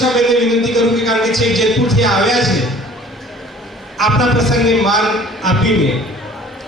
ઉષાબેનને વિનંતી કરું કે કારણ કે છેક જેતપુરથી આવ્યા છે આપણા પ્રસંગને માન આપીને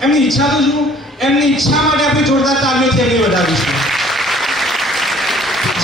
એમની ઈચ્છા તો જુઓ, એમની ઈચ્છા માટે આપણે જોરદાર તાલીઓથી એમને વધારીશું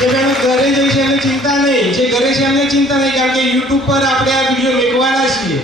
જે બહેનો ઘરે જઈ છે એમને ચિંતા નહીં, જે ઘરે છે એમને ચિંતા નહીં, કારણ કે યુટ્યુબ પર આપણે આ વીડિયો મેકવાના છીએ.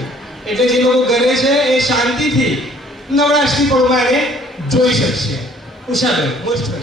એટલે જે લોકો ઘરે છે એ શાંતિથી નવરાશની પળમાં એને જોઈ શકશે.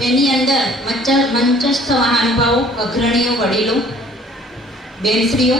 એની અંદર મંચ- મંચસ્થ મહાનુભાવો અગ્રણીઓ વડીલો બેનશ્રીઓ,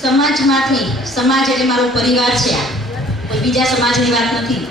સમાજમાંથી, સમાજ એટલે મારો પરિવાર છે આ. કોઈ બીજા સમાજની વાત નથી.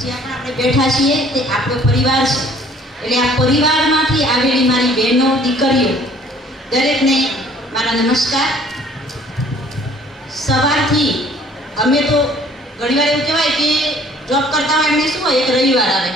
જ્યાં પણ આપણે બેઠા છીએ તે આપણો પરિવાર છે. એટલે આ પરિવારમાંથી આવેલી મારી બહેનો, દીકરીઓ, દરેકને મારા નમસ્કાર. સવારથી અમે તો ઘણીવાર એવું કહેવાય કે જોબ કરતા હોય એમને શું હોય, એક રવિવાર આવે.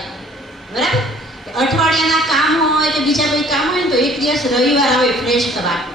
બરાબર? અઠવાડિયાના કામ હોય કે બીજા કોઈ કામ હોય ને તો એક દિવસ રવિવાર આવે ફ્રેશ થવા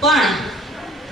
પણ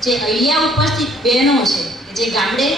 જે અહીંયા ઉપસ્થિત બહેનો છે, જે ગામડે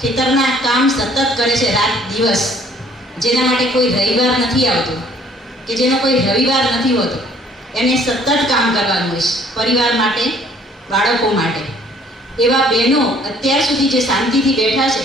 ખેતરના કામ સતત કરે છે રાત દિવસ, જેના માટે કોઈ રવિવાર નથી આવતો કે જેનો કોઈ રવિવાર નથી હોતો એને સતત કામ કરવાનું હોય પરિવાર માટે, બાળકો માટે. એવા બહેનો અત્યાર સુધી જે શાંતિથી બેઠા છે,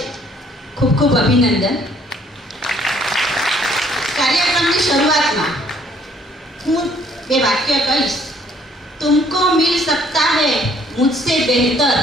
ખૂબ ખૂબ અભિનંદન. કાર્યક્રમની શરૂઆતમાં હું બે વાક્ય કહીશ. तुमको मिल सकता है मुझसे बेहतर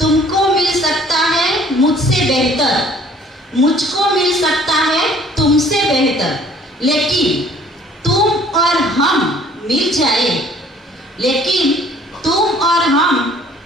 तुमको मिल सकता है मुझसे बेहतर मुझको मिल सकता है तुमसे बेहतर लेकिन तुम और हम मिल जाए लेकिन तुम और हम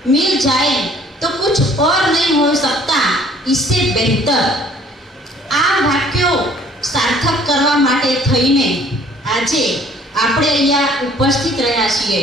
मिल जाए तो कुछ और नहीं हो सकता इससे बेहतर આ વાક્યો સાર્થક કરવા માટે થઈને આજે આપણે અહીંયા ઉપસ્થિત રહ્યા છીએ.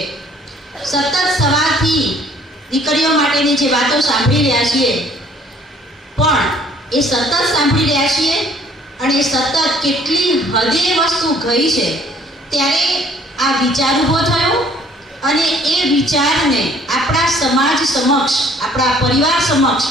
સતત સવારથી દીકરીઓ માટેની જે વાતો સાંભળી રહ્યા છીએ, પણ એ સતત સાંભળી રહ્યા છીએ અને એ સતત કેટલી હદે વસ્તુ ગઈ છે, ત્યારે આ વિચાર ઊભો થયો અને એ વિચારને આપણા સમાજ સમક્ષ, આપણા પરિવાર સમક્ષ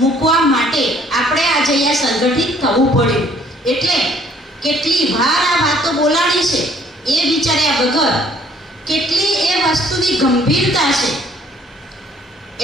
મૂકવા માટે આપણે આજે અહીંયા સંગઠિત થવું પડ્યું. એટલે કેટલી વાર આ વાતો બોલાણી છે એ વિચાર્યા વગર કેટલી એ વસ્તુની ગંભીરતા છે.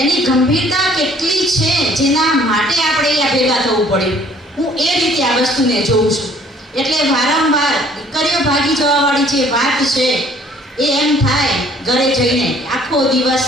એની ગંભીરતા કેટલી છે જેના માટે આપણે અહીંયા ભેગા થવું પડ્યું હું એ રીતે આ વસ્તુને જોઉં છું. એટલે વારંવાર દીકરીઓ ભાગી જવાવાળી જે વાત છે, એ એમ થાય ઘરે જઈને આખો દિવસ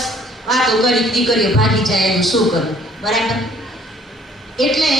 વાતો કરી દીકરીઓ ભાગી જાય એનું શું કરવું બરાબર? એટલે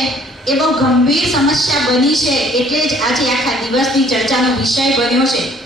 એ બહુ ગંભીર સમસ્યા બની છે. એટલે જ આજે આખા દિવસની ચર્ચાનો વિષય બન્યો છે.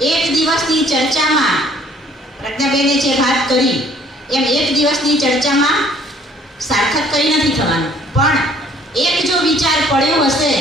એક દિવસની ચર્ચામાં પ્રજ્ઞાબેને જે વાત કરી, એમ એક દિવસની ચર્ચામાં સાર્થક કંઈ નથી થવાનું. પણ એક જો વિચાર પડ્યો હશે,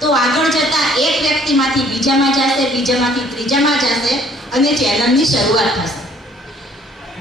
તો આગળ જતાં એક વ્યક્તિમાંથી બીજામાં જશે, બીજામાંથી ત્રીજામાં જશે અને ચેનલની શરૂઆત થશે.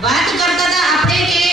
વાત કરતા હતા આપણે કે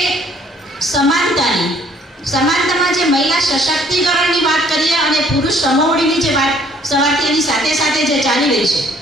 સમાનતાની. સમાનતામાં જે મહિલા સશક્તિકરણની વાત કરીએ અને પુરુષ સમોવડીની જે વાત સવારથી એની સાથે સાથે જે ચાલી રહી છે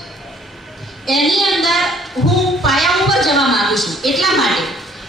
એની અંદર હું પાયા ઉપર જવા માંગુ છું, એટલા માટે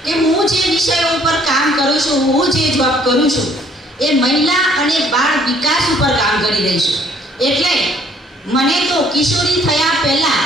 કે હું જે વિષયો ઉપર કામ કરું છું, હું જે જોબ કરું છું, એ મહિલા અને બાળ વિકાસ ઉપર કામ કરી રહી છું. એટલે મને તો કિશોરી થયા પહેલાં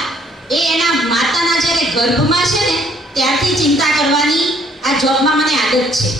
એ એના માતાના જ્યારે ગર્ભમાં છે ને, ત્યારથી ચિંતા કરવાની આ જોબમાં મને આદત છે.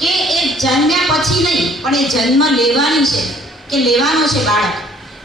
કે એ જન્મ્યા પછી નહીં, પણ એ જન્મ લેવાની છે, કે લેવાનો છે બાળક.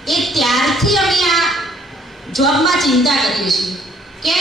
એ ત્યારથી અમે આ જોબમાં ચિંતા કરીએ છીએ કે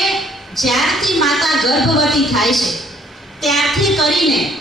જ્યારથી માતા ગર્ભવતી થાય છે, ત્યારથી કરીને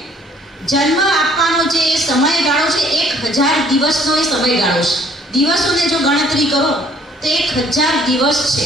જન્મ આપવાનો જે સમયગાળો છે, એક હજાર દિવસનો એ સમયગાળો છે. દિવસોને જો ગણતરી કરો, તો એક હજાર દિવસ છે.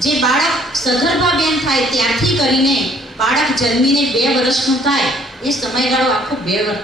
જે બાળક સગર્ભા બેન થાય ત્યારથી કરીને બાળક જન્મીને બે વર્ષનું થાય, એ સમયગાળો આખો બે વર્ષ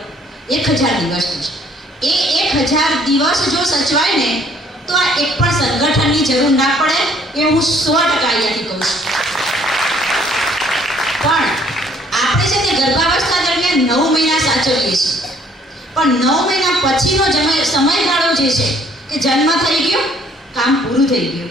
એક હજાર દિવસનો છે. એ એક હજાર દિવસ જો સચવાય ને તો આ એક પણ સંગઠનની જરૂર ના પડે એ હું સો ટકા અહીંયાથી કહું છું. પણ આપણે છે ને ગર્ભાવસ્થા દરમિયાન નવ મહિના સાચવીએ છીએ. પણ નવ મહિના પછીનો સમયગાળો જે છે કે જન્મ થઈ ગયો, કામ પૂરું થઈ ગયું.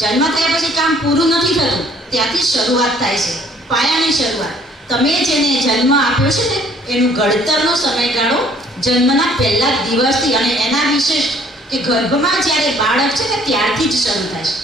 જન્મ થયા પછી કામ પૂરું નથી થતું, ત્યાંથી શરૂઆત થાય છે, પાયાની શરૂઆત. તમે જેને જન્મ આપ્યો છે ને, એનું ઘડતરનો સમયગાળો જન્મના પહેલા દિવસથી અને એના વિશેષ કે ગર્ભમાં જ્યારે બાળક છે ને ત્યારથી જ શરૂ થાય છે.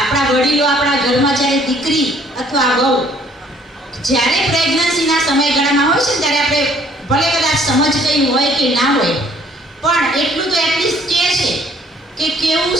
આપણા વડીલો આપણા ઘરમાં જ્યારે દીકરી અથવા વહુ જ્યારે પ્રેગ્નન્સીના સમયગાળામાં હોય છે ત્યારે આપણે ભલે કદાચ સમજ કઈ હોય કે ના હોય, પણ એટલું તો એટલીસ્ટ કહે છે કે કેવું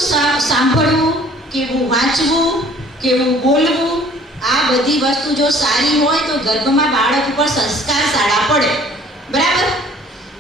સાંભળવું, કેવું વાંચવું, કેવું બોલવું, આ બધી વસ્તુ જો સારી હોય તો ગર્ભમાં બાળક ઉપર સંસ્કાર સારા પડે. બરાબર?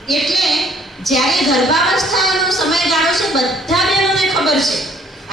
એટલે જ્યારે ગર્ભાવસ્થાનો સમયગાળો છે, બધા બહેનોને ખબર છે.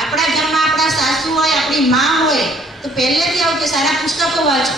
આપણા ઘરમાં આપણા સાસુ હોય, આપણી મા હોય, તો પહેલેથી આવું કે સારા પુસ્તકો વાંચો.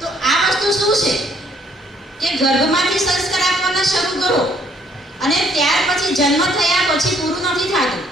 તો આ વસ્તુ શું છે? કે ગર્ભમાંથી સંસ્કાર આપવાના શરૂ કરો અને ત્યાર પછી જન્મ થયા પછી પૂરું નથી થતું.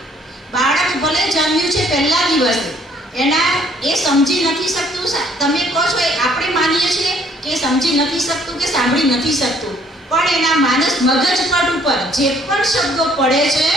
બાળક ભલે જન્મ્યું છે પહેલા દિવસે, એના એ સમજી નથી શકતું તમે કહો છો આપણે માનીએ છીએ કે સમજી નથી શકતું કે સાંભળી નથી શકતું. પણ એના માનસ મગજ પટ ઉપર જે પણ શબ્દો પડે છે,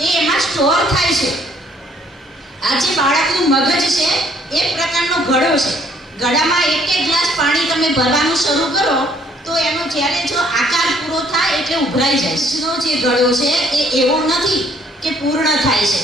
એ એમાં સ્ટોર થાય છે. આ જે બાળકનું મગજ છે, એ પ્રકારનો ઘડો છે. ઘડામાં એક એક ગ્લાસ પાણી તમે ભરવાનું શરૂ કરો, તો એનો જ્યારે જો આકાર પૂરો થાય એટલે ઉભરાઈ જાય. નો જે ઘડો છે, એ એવો નથી કે પૂર્ણ થાય છે.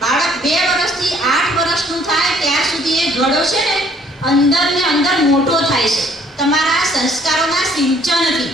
બાળક બે વર્ષથી આઠ વર્ષનું થાય, ત્યાં સુધી એ ઘડો છે ને, અંદર ને અંદર મોટો થાય છે. તમારા સંસ્કારોના સિંચનથી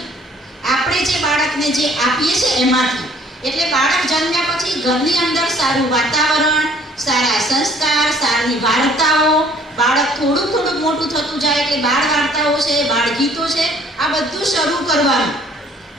આપણે જે બાળકને જે આપીએ છીએ એમાંથી, એટલે બાળક જન્મ્યા પછી ઘરની અંદર સારું વાતાવરણ, સારા સંસ્કાર, સારી વાર્તાઓ, બાળક થોડુંક થોડુંક મોટું થતું જાય એટલે બાળ વાર્તાઓ છે, બાળ ગીતો છે, આ બધું શરૂ કરવાનું.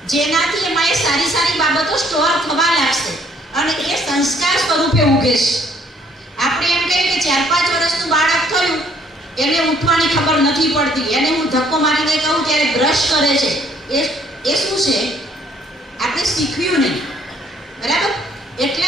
જેનાથી એમાં એ સારી સારી બાબતો સ્ટોર થવા લાગશે અને એ સંસ્કાર સ્વરૂપે ઉગે આપણે એમ કહીએ કે ચાર પાંચ વર્ષનું બાળક થયું એને ઉઠવાની ખબર નથી પડતી. એને હું ધક્કો મારીને કહું ત્યારે બ્રશ કરે છે. એ એ શું છે? આપણે શીખવ્યું નહીં. બરાબર? એટલે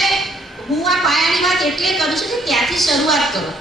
હું આ પાયાની વાત એટલે કરું છું કે ત્યાંથી શરૂઆત કરો.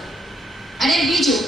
અને બીજું,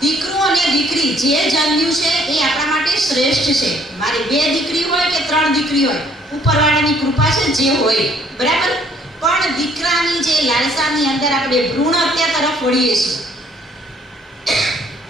દીકરો અને દીકરી જે જન્મ્યું છે એ આપણા માટે શ્રેષ્ઠ છે. મારી બે દીકરી હોય કે ત્રણ દીકરી હોય? ઉપરવાળાની કૃપા છે જે હોય. બરાબર? પણ દીકરાની જે લાલસાની અંદર આપણે ભ્રૂણ હત્યા તરફ વળીએ છીએ.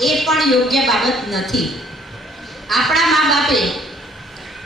એ પણ યોગ્ય બાબત નથી. આપણા મા બાપે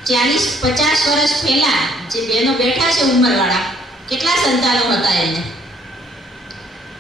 ચાલીસ પચાસ વર્ષ પહેલા જે બહેનો બેઠા છે ઉંમરવાળા, કેટલા સંતાનો હતા એને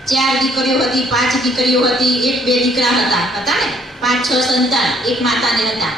ચાર દીકરીઓ હતી, પાંચ દીકરીઓ હતી, એક બે દીકરા હતા હતા ને? પાંચ, છ સંતાન, એક માતાને હતા.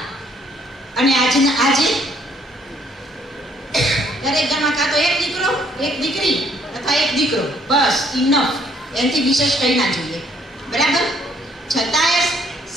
અને આજના, આજે દરેક ઘરમાં કાં તો એક દીકરો, એક દીકરી, અથવા એક દીકરો. બસ ઇનફ એનાથી વિશેષ કંઈ ના જોઈએ. બરાબર? છતાંય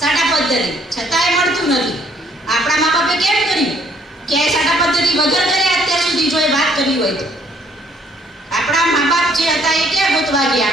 સાડા પદ્ધતિ છતાંય મળતું નથી. આપણા મા બાપે કેમ કર્યું? કે સાટા પદ્ધતિ વગર કર્યા અત્યાર સુધી જો એ વાત કરવી હોય તો. આપણા મા બાપ જે હતા એ ક્યાં ગોતવા ગયા?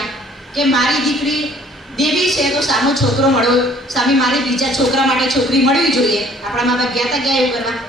કે મારી દીકરી દેવી છે તો સામો છોકરો મળો, સામે મારે બીજા છોકરા માટે છોકરી મળવી જોઈએ. આપણા મા બાપ ગયા તા ગયા એવું કરવા?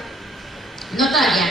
નહોતા ગયા.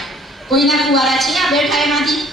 કોઈના કુવારા છે આ બેઠા એમાંથી?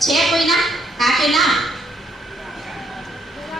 છે કોઈના? હા કે ના.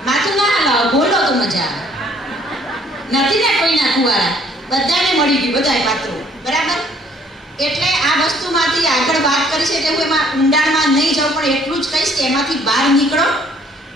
માથું ના હલાવો બોલો મજા નથી ને કોઈના કુવારા બધાને મળી ગયું બધાય પાત્રો બરાબર? એટલે આ વસ્તુમાંથી આગળ વાત કરી છે એમાં ઊંડાણમાં નહીં જાઉં પણ એટલું જ કહીશ કે એમાંથી બહાર નીકળો.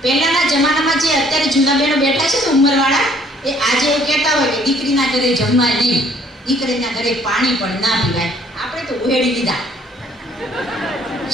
પહેલાના જમાનામાં જે અત્યારે જૂના બહેનો બેઠા છે ને ઉંમરવાળા, એ આજે એવું કહેતા હોય દીકરીના ઘરે જમવા નહીં દીકરીના ઘરે પાણી પણ ના પીવાય. આપણે તો ઉહેડી લીધા.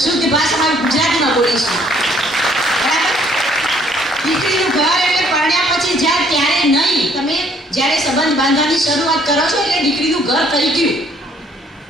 શુદ્ધ ભાષામાં ગુજરાતીમાં બોલીશું દીકરીનું ઘર એટલે પરણ્યા પછી જ્યાં ત્યારે નહીં. તમે જ્યારે સંબંધ બાંધવાની શરૂઆત કરો છો એટલે દીકરીનું ઘર થઈ ગયું.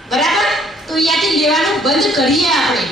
બરાબર? તો અહીંયાથી લેવાનું બંધ કરીએ આપણે.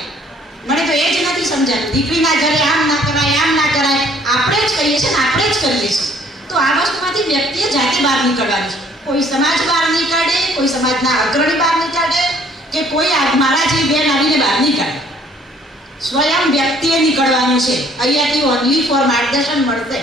મને તો એ જ નથી સમજાતું. દીકરીના ઘરે આમ ના કરાય, આમ ના કરાય. આપણે જ કહીએ છીએ ને આપણે જ કરીએ છીએ. તો આ વસ્તુમાંથી વ્યક્તિએ જાતે બહાર નીકળવાનું છે. કોઈ સમાજ બહાર નીકળે, કોઈ સમાજના અગ્રણી બહાર નીકળે, કે કોઈ મારા જેવી બેન આવીને બહાર નીકળે. સ્વયં વ્યક્તિએ નીકળવાનું છે. અહીંયાથી ઓનલી ફોર માર્ગદર્શન મળશે.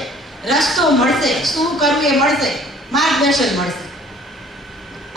રસ્તો મળશે. શું કરવું એ મળશે. માર્ગદર્શન મળશે.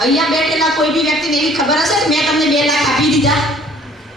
અહીંયા બેઠેલા કોઈ બી વ્યક્તિને એવી ખબર હશે કે મેં તમને બે લાખ આપી દીધા?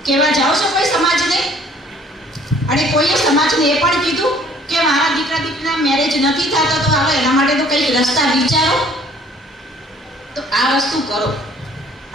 કેવા જાઓ છો કોઈ સમાજને? અને કોઈએ સમાજને એ પણ કીધું કે મારા દીકરા દીકરીના મેરેજ નથી થતા તો હવે એના માટે તો કંઈક રસ્તા વિચારો. તો આ વસ્તુ કરો.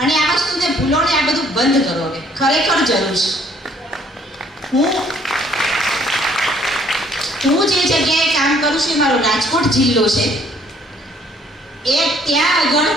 અને આ વસ્તુને ભૂલો ને આ બધું બંધ કરો કે ખરેખર જરૂર છે. હું હું જે જગ્યાએ કામ કરું છું મારો રાજકોટ જિલ્લો છે. એ ત્યાં આગળ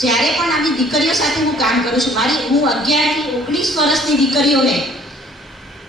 જ્યારે પણ આવી દીકરીઓ સાથે હું કામ કરું છું, મારી હું અગિયારથી ઓગણીસ વર્ષની દીકરીઓને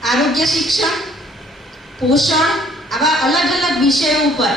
આરોગ્ય શિક્ષણ, પોષણ આવા અલગ અલગ વિષયો ઉપર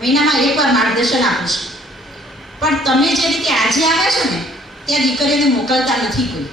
મહિનામાં એકવાર માર્ગદર્શન આપું છું. પણ તમે જે રીતે આજે આવ્યા છો ને, ત્યાં દીકરીઓને મોકલતા નથી કોઈ.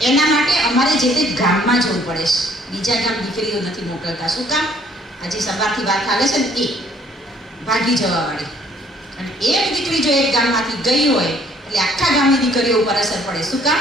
એના માટે અમારે જે તે ગામમાં જવું પડે છે. બીજા ગામ દીકરીઓ નથી મોકલતા. શું કામ? આજે સવારથી વાત ચાલે છે ને એ ભાગી જવાવાળી અને એક દીકરી જો એક ગામમાંથી ગઈ હોય, એટલે આખા ગામની દીકરીઓ ઉપર અસર પડે. શું કામ?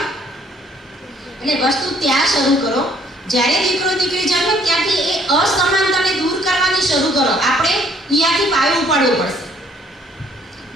એટલે વસ્તુ ત્યાં શરૂ કરો. જ્યારે દીકરો દીકરી જન્મે, ત્યાંથી એ અસમાનતાને દૂર કરવાની શરૂ કરો. આપણે અહીંયાથી પાયો ઉપાડવો પડશે.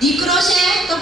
દીકરો છે તો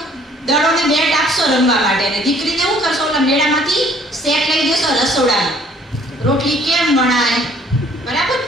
દડોને બેટ આપશો રમવા માટે. અને દીકરીને શું કરશો? ઓલા મેળામાંથી સેટ લઈ જશો રસોડા રોટલી કેમ બનાય બરાબર?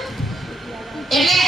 એટલે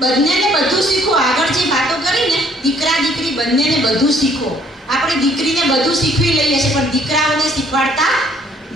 બંનેને બધું શીખો. આગળ જે વાતો કરી ને, દીકરા દીકરી બંનેને બધું શીખો. આપણે દીકરીને બધું શીખવી લઈએ છીએ, પણ દીકરાઓને શીખવાડતા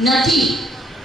નથી.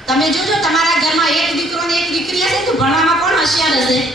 તમે જોજો, તમારા ઘરમાં એક દીકરો ને એક દીકરી હશે તો ભણવામાં કોણ હોશિયાર હશે?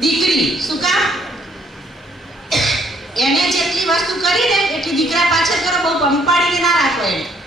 દીકરી. શું કામ? એને જેટલી વસ્તુ કરી ને, એટલી દીકરા પાછળ કરો, બહુ પંપાડીને ના રાખો એને.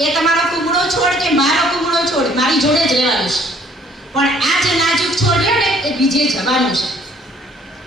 એ તમારો કુમળો છોડ કે મારો કુમળો છોડ? મારી જોડે જ રહેવાનું છે. પણ આ જે નાજુક છોડ રહ્યો ને, એ બીજે જવાનું છે.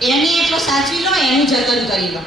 એને એટલો સાચવી લો, એનું જતન કરી લો.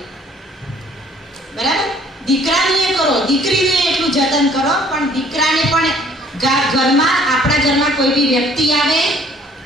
બરાબર? દીકરાને કરો, દીકરીને એટલું જતન કરો, પણ દીકરાને પણ ઘરમાં, આપણા ઘરમાં કોઈ બી વ્યક્તિ આવે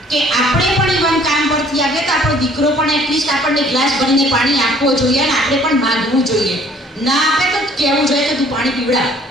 કે આપણે પણ ઇવન કામ પરથી આવીએ, તો આપણો દીકરો પણ એટલીસ્ટ આપણને ગ્લાસ ભરીને પાણી આપવો જોઈએ અને આપણે પણ માંગવું જોઈએ. ના આપે તો કહેવું જોઈએ કે તું પાણી પીવડાવ.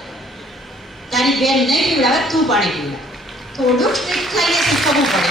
તારી બેન નહીં પીવડાવે, તું પાણી પીવડાવે. થોડુંક સ્ટ્રીક થઈને શીખવવું પડે.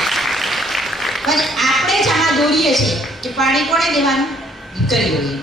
પછી આપણે જ આમાં દોરીએ છીએ કે પાણી કોણે દેવાનું? દીકરીઓએ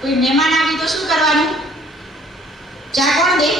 કોઈ મહેમાન આવી તો શું કરવાનું? ચા કોણ દે?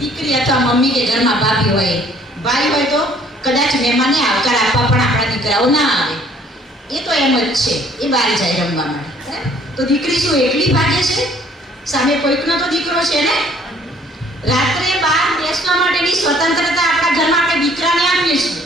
દીકરી અથવા મમ્મી કે ઘરમાં ભાભી હોય, ભાઈ હોય તો કદાચ મહેમાનને આવકાર આપવા પણ આપણા દીકરાઓ ના આવે. એ તો એમ જ છે. એ બહાર જાય રમવા માટે? તો દીકરી શું એટલી ભાગે છે? સામે કોઈકનો તો દીકરો છે ને? રાત્રે બહાર બેસવા માટેની સ્વતંત્રતા આપણા ઘરમાં આપણે દીકરાને આપીએ છીએ.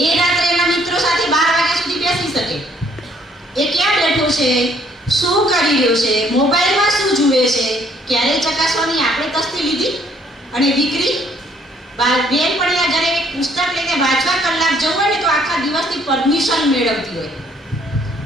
એ રાત્રે એના મિત્રો સાથે બાર વાગ્યા સુધી બેસી શકે. એ ક્યાં બેઠો છે? શું કરી રહ્યો છે? મોબાઈલમાં શું જુએ છે? ક્યારે ચકાસવાની આપણે તસ્તી લીધી? અને દીકરી બેન પણ આ ઘરે પુસ્તક લઈને વાંચવા કલાક જવું હોય ને તો આખા દિવસની પરમિશન મેળવતી હોય.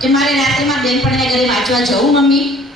કે મારે રાત્રેમાં બેન પણ ઘરે વાંચવા જવું, મમ્મી?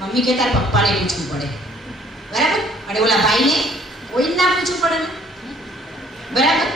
મમ્મી કે તાર પપ્પાને પૂછવું પડે. બરાબર? અને ઓલા ભાઈને કોઈ ના પૂછવું પડે બરાબર?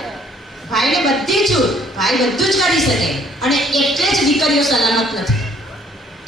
ભાઈને બધી છૂટ ભાઈ બધું જ કરી શકે. અને એટલે જ દીકરીઓ સલામત નથી.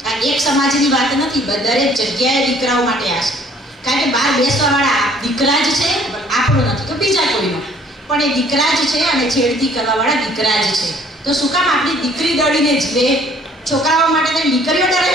આ એક સમાજની વાત નથી બધારે જગ્યાએ દીકરાઓ માટે આ છે. કારણ કે બહાર બેસવાવાળા દીકરા જ છે, પણ આપણો નથી, તો બીજા કોઈનો. પણ એ દીકરા જ છે અને છેડતી કરવાવાળા દીકરા જ છે. તો શું કામ આપણી દીકરી દળીને જીવે? છોકરાઓ માટે દીકરીઓ ડરે?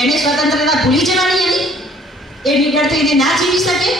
એને સ્વતંત્રતા ભૂલી જવાની એની? એ નીડર થઈને ના જીવી શકે?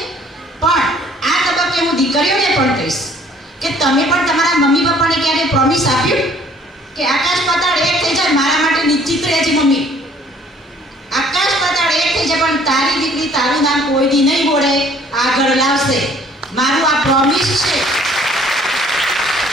પણ આ તબક્કે હું દીકરીઓને પણ કહીશ કે તમે પણ તમારા મમ્મી પપ્પાને ક્યારે પ્રોમિસ આપ્યું કે આકાશ પાતાળ એક થઈ જાય મારા માટે નિશ્ચિત રહેજે મમ્મી? આકાશ પાતાળ એક થઈ જાય પણ તારી દીકરી તારું નામ કોઈ દી નહીં બોલે, આગળ લાવશે. મારું આ પ્રોમિસ છે.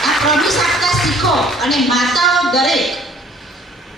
આ પ્રોમિસ આપતા શીખો અને માતાઓ દરેક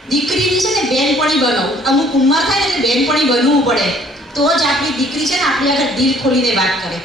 દીકરીની છે ને બેનપણી બનો અમુક ઉંમર થાય ને બેનપણી બનવું પડે. તો જ આપણી દીકરી છે ને આપણી આગળ દિલ ખોલીને વાત કરે.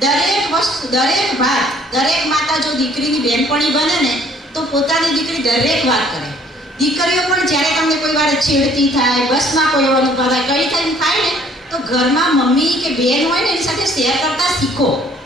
દરેક વસ્તુ, દરેક વાત, દરેક માતા જો દીકરીની બેનપણી બને ને, તો પોતાની દીકરી દરેક વાત કરે. દીકરીઓ પણ જ્યારે તમને કોઈ વાર છેડતી થાય, બસમાં કોઈ અનુભવ થાય કઈ થાય થાય ને, તો ઘરમાં મમ્મી કે બેન હોય ને, એની સાથે શેર કરતા શીખો.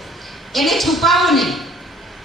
એને છુપાવો નહીં.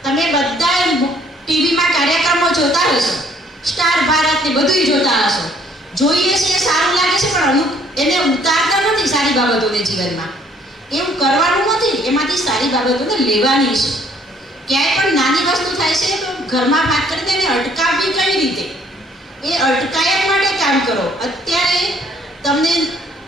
તમે બધા ટીવીમાં કાર્યક્રમો જોતા હશો. સ્ટાર ભારત ને બધુંય જોતા હશો. જોઈએ છે, એ સારું લાગે છે, પણ અમુક એને ઉતારતા નથી સારી બાબતોને જીવનમાં. એવું કરવાનું નથી, એમાંથી સારી બાબતોને લેવાની છે. ક્યાંય પણ નાની વસ્તુ થાય છે, તો ઘરમાં વાત કરી તેને અટકાવવી કઈ રીતે? એ અટકાયત માટે કામ કરો. અત્યારે તમને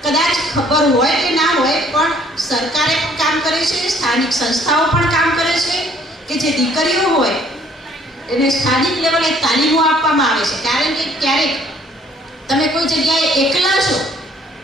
કદાચ ખબર હોય કે ના હોય, પણ સરકારે પણ કામ કરે છે, સ્થાનિક સંસ્થાઓ પણ કામ કરે છે, કે જે દીકરીઓ હોય, એને સ્થાનિક લેવલે તાલીમો આપવામાં આવે છે. કારણ કે ક્યારેક તમે કોઈ જગ્યાએ એકલા છો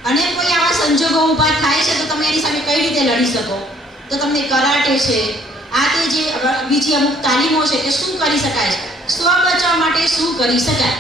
અને કોઈ આવા સંજોગો ઊભા થાય છે, તો તમે એની સામે કઈ રીતે લડી શકો? તો તમને કરાટે છે, આ તે જે બીજી અમુક તાલીમો છે કે શું કરી શકાય છે? સ્વ બચાવ માટે શું કરી શકાય?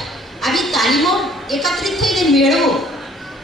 આવી તાલીમો એકત્રિત થઈને મેળવો.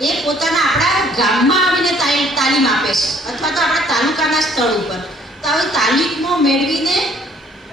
એ પોતાના આપણા ગામમાં આવીને તાલી- તાલીમ આપે છે, અથવા તો આપણા તાલુકાના સ્થળ ઉપર. તો આવી તાલીમો મેળવીને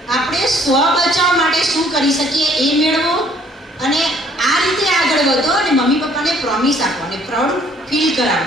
આપણે સ્વ બચાવ માટે શું કરી શકીએ? એ મેળવો. અને આ રીતે આગળ વધો અને મમ્મી પપ્પાને પ્રોમિસ આપો અને પ્રાઉડ ફીલ કરાવો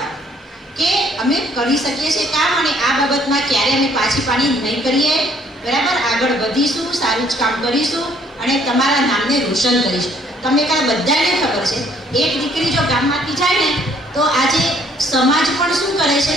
કે અમે કરી શકીએ છીએ કામ અને આ બાબતમાં ક્યારે અમે પાછી પાણી નહીં કરીએ. બરાબર? આગળ વધીશું, સારું જ કામ કરીશું અને તમારા નામને રોશન કરીશું. તમને કાં બધાને ખબર છે, એક દીકરી જો ગામમાંથી જાય ને, તો આજે સમાજ પણ શું કરે છે?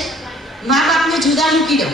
મા બાપને જુદા મૂકી દો.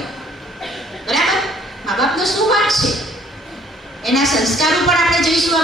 બરાબર? મા બાપનો શું વાંક છે? એના સંસ્કારો પણ આપણે જોઈશું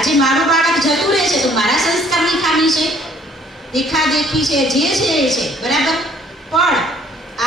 આજે મારું બાળક જતું રહે છે, તો મારા સંસ્કારની ખામી છે. દેખાદેખી છે, જે છે એ છે, બરાબર? પણ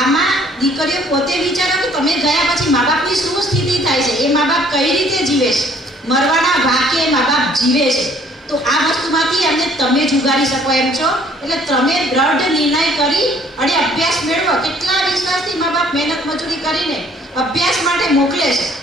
આમાં દીકરીઓ પોતે વિચારો કે તમે ગયા પછી મા બાપની શું સ્થિતિ થાય છે? એ મા બાપ કઈ રીતે જીવે છે? મરવાના વાકે મા બાપ જીવે છે. તો આ વસ્તુમાંથી એમને તમે જુગારી શકો એમ છો? એટલે તમે દ્રઢ નિર્ણય કરી અને અભ્યાસ મેળવો. કેટલા વિશ્વાસથી મા બાપ મહેનત મજૂરી કરીને અભ્યાસ માટે મોકલે છે?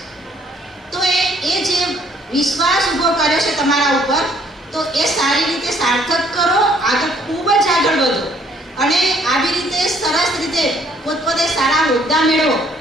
તો એ એ જે વિશ્વાસ ઊભો કર્યો છે તમારા ઉપર, તો એ સારી રીતે સાર્થક કરો, આગળ ખૂબ જ આગળ વધો. અને આવી રીતે સરસ રીતે પોતપોતે સારા હોદ્દા મેળવો.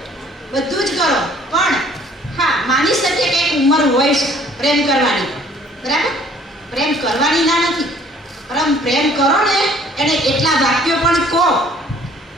બધું જ કરો. પણ, હા, માની શકીએ કે એક ઉંમર હોય છે પ્રેમ કરવાની. બરાબર? પ્રેમ કરવાની ના નથી. પરમ પ્રેમ કરો ને, એને એટલા વાક્યો પણ કહો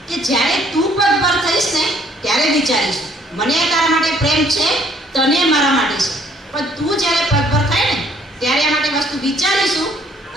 કે જ્યારે તું પગ પર થઈશ ને, ત્યારે વિચારીશ, મને તારા માટે પ્રેમ છે, તને મારા માટે છે. પણ તું જ્યારે પગભર થાય ને, ત્યારે આ માટે વસ્તુ વિચારીશું,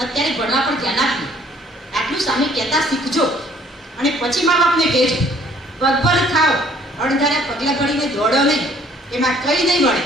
અત્યારે ભણવા પર ધ્યાન આપવું આટલું સામે કહેતા શીખજો અને પછી મા બાપને કહેજો, પગભર થાવ અણધારે પગલાં ભરીને દોડો નહીં. એમાં કંઈ નહીં મળે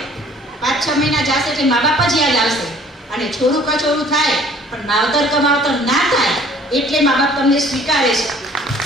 પાંચ છ મહિના જશે એટલે મા બાપ જ યાદ આવશે. અને છોરું કછોરું થાય, પણ માવતર કમાવતર ના થાય, એટલે મા બાપ તમને સ્વીકારે છે.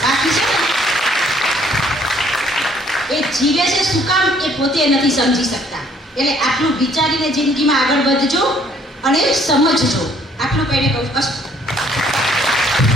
બાકી છે એ જીવે છે શું કામ એ પોતે નથી સમજી શકતા. એટલે આટલું વિચારીને જિંદગીમાં આગળ વધજો અને સમજજો. આટલું કહીને કહું